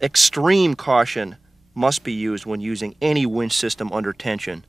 Extreme caution must be used when using any winch system under tension.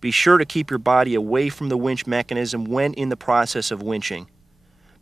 Be sure to keep your body away from the winch mechanism when in the process of winching.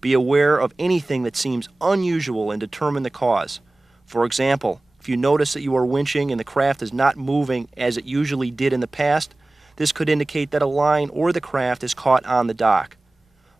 Be aware of anything that seems unusual and determine the cause. For example, if you notice that you are winching and the craft is not moving as it usually did in the past, this could indicate that a line or the craft is caught on the dock.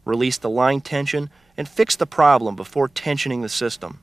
Release the line tension and fix the problem before tensioning the system.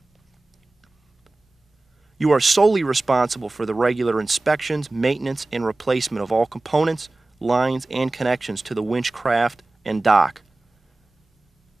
You are solely responsible for the regular inspections, maintenance, and replacement of all components, lines, and connections to the winch craft and dock.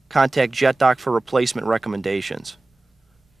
Contact JetDock for replacement recommendations.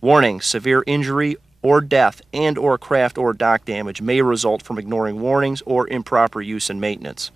Warning, severe injury or death and or craft or dock damage may result from ignoring warnings or improper use and maintenance.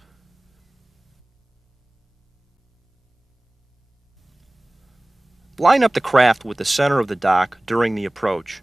Line up the craft with the center of the dock during the approach.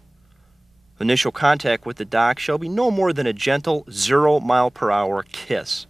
Initial contact with the dock shall be no more than a gentle 0 mile per hour kiss.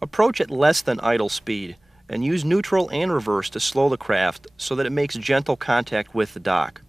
Approach at less than idle speed and use neutral and reverse to slow the craft so that it makes gentle contact with the dock.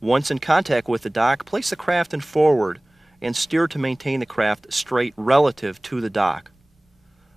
Once in contact with the dock, place the craft in forward and steer to maintain the craft straight relative to the dock.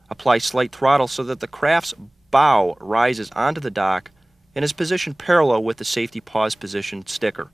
Apply slight throttle so that the craft's bow rises onto the dock and is positioned parallel with the safety pause position sticker.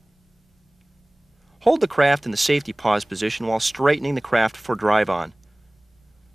Hold the craft in the safety pause position while straightening the craft for drive on.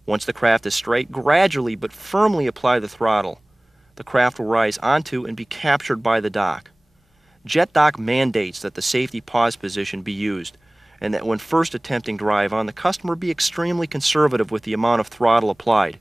Once the craft is straight, gradually but firmly apply the throttle. The craft will rise onto and be captured by the dock. JetDock mandates that the safety pause position be used and that when first attempting drive on, the customer be extremely conservative with the amount of throttle applied.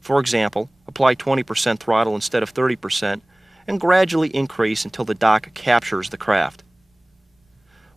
For example, apply 20% throttle instead of 30% and gradually increase until the dock captures the craft.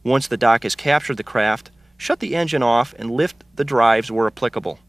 Once the dock has captured the craft, shut the engine off and lift the drives where applicable.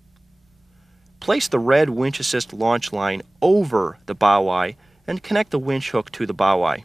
Place the red winch assist launch line over the bow eye and connect the winch hook to the bow eye.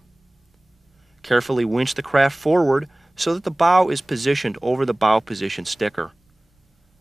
Carefully winch the craft forward so that the bow is positioned over the bow position sticker.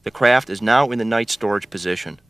The craft is now in the night storage position.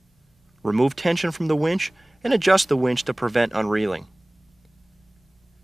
Remove tension from the winch and adjust the winch to prevent unreeling.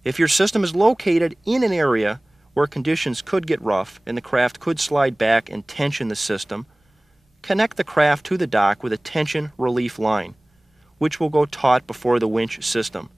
If your system is located in an area where conditions could get rough and the craft could slide back and tension the system, connect the craft to the dock with a tension relief line, which will go taut before the winch system.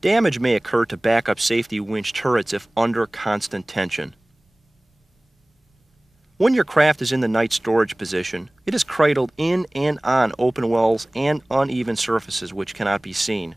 Damage may occur to backup safety winch turrets if under constant tension. When your craft is in the night storage position, it is cradled in and on open wells and uneven surfaces which cannot be seen.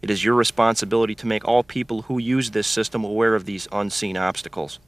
It is your responsibility to make all people who use this system aware of these unseen obstacles.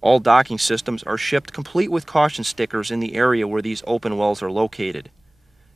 All docking systems are shipped complete with caution stickers in the area where these open wells are located.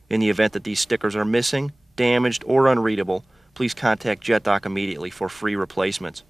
In the event that these stickers are missing, damaged, or unreadable, please contact JetDock immediately for free replacements.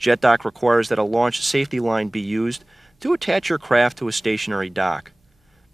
JetDock requires that a launch safety line be used to attach your craft to a stationary dock.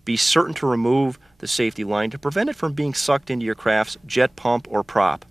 Be certain to remove the safety line to prevent it from being sucked into your craft's jet pump or prop.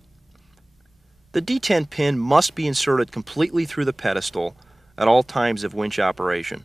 The detent pin must be inserted completely through the pedestal at all times of winch operation.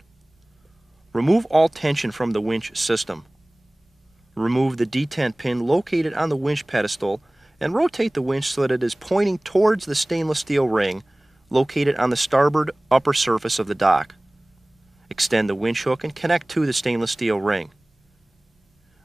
Remove all tension from the winch system. Remove the detent pin located on the winch pedestal and rotate the winch so that it is pointing towards the stainless steel ring located on the starboard upper surface of the dock. Extend the winch hook and connect to the stainless steel ring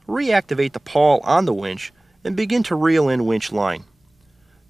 reactivate the pawl on the winch and begin to reel in winch line.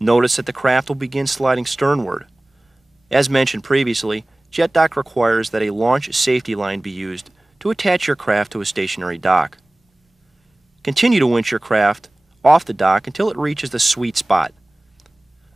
Notice that the craft will begin sliding sternward. As mentioned previously, JetDock requires that a launch safety line be used to attach your craft to a stationary dock. Continue to winch your craft off the dock until it reaches the sweet spot.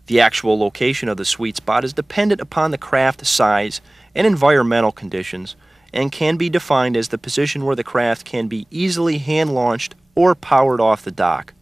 The actual location of the sweet spot is dependent upon the craft size and environmental conditions and can be defined as the position where the craft can be easily hand launched or powered off the dock.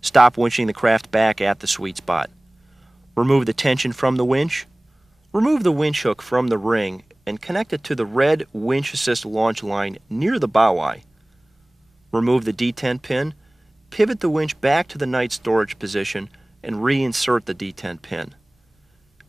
Stop winching the craft back at the sweet spot. Remove the tension from the winch. Remove the winch hook from the ring and connect it to the red winch assist launch line near the bow eye. Remove the detent pin, pivot the winch back to the night storage position, and reinsert the detent pin.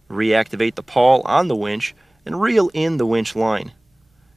Reactivate the pawl on the winch and reel in the winch line.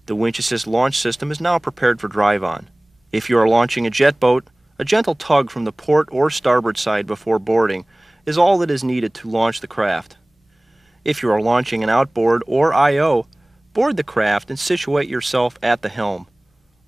The winch assist launch system is now prepared for drive on. If you are launching a jet boat, a gentle tug from the port or starboard side before boarding is all that is needed to launch the craft. If you are launching an outboard or IO, Board the craft and situate yourself at the helm.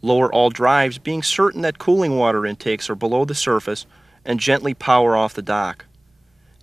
Lower all drives, being certain that cooling water intakes are below the surface, and gently power off the dock.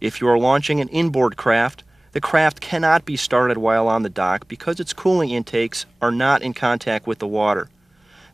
If you are launching an inboard craft, the craft cannot be started while on the dock because its cooling intakes are not in contact with the water.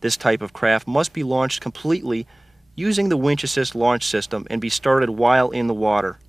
This type of craft must be launched completely using the winch assist launch system and be started while in the water.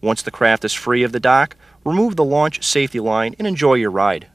Once the craft is free of the dock, remove the launch safety line and enjoy your ride.